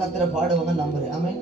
கத்தரை பாடுவாங்க நம்புறேன். ஆமே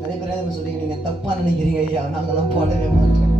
நிறைய பேர் என்ன சொல்றீங்க. நீங்க தப்பா நினைக்கிறீங்க ஐயா. நாங்கெல்லாம் பாடவே மாட்டோம்.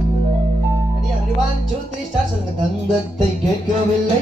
சொல்லுங்க. தங்கத்தை கேட்கவில்லை.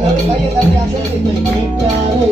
போதல் கையை தட்டி அசைத்து கேட்டாரே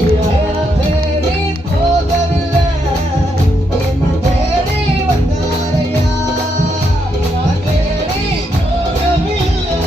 தேடி போதல்ல என்ன தேடி வந்தாரையா தேடி போகவில்லை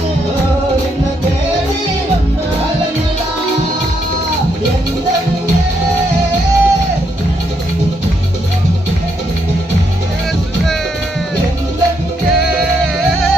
என்ன தேடி வந்தாரையா எந்த